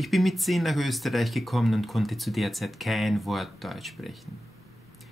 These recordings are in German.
Ich bin mit zehn nach Österreich gekommen und konnte zu der Zeit kein Wort Deutsch sprechen.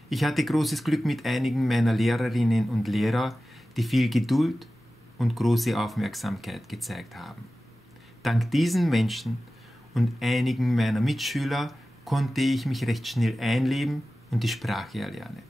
Ich hatte großes Glück mit einigen meiner Lehrerinnen und Lehrer, die viel Geduld und große Aufmerksamkeit gezeigt haben. Dank diesen Menschen und einigen meiner Mitschüler konnte ich mich recht schnell einleben und die Sprache erlernen.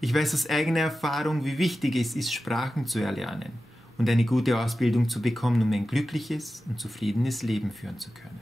Ich weiß aus eigener Erfahrung, wie wichtig es ist, Sprachen zu erlernen und eine gute Ausbildung zu bekommen, um ein glückliches und zufriedenes Leben führen zu können.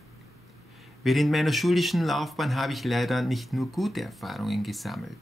Während meiner schulischen Laufbahn habe ich leider nicht nur gute Erfahrungen gesammelt.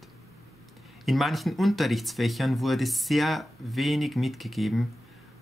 In manchen Unterrichtsfächern wurde sehr wenig mitgegeben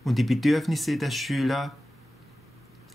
und die Bedürfnisse der Schüler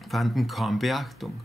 fanden kaum Beachtung.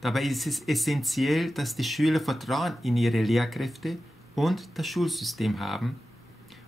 Dabei ist es essentiell, dass die Schüler Vertrauen in ihre Lehrkräfte und das Schulsystem haben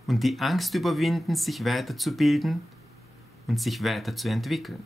und die Angst überwinden, sich weiterzubilden und sich weiterzuentwickeln.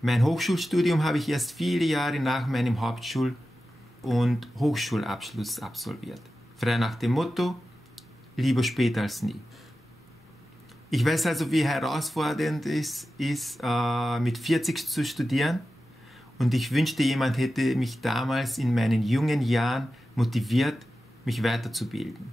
Mein Hochschulstudium habe ich erst viele Jahre nach meinem Hauptschul- und Hochschulabschluss absolviert. Frei nach dem Motto, lieber später als nie. Ich weiß also, wie herausfordernd es ist, äh, mit 40 zu studieren und ich wünschte, jemand hätte mich damals in meinen jungen Jahren motiviert, mich weiterzubilden.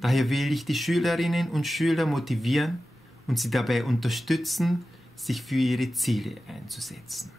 Daher will ich die Schülerinnen und Schüler motivieren und sie dabei unterstützen, sich für ihre Ziele einzusetzen.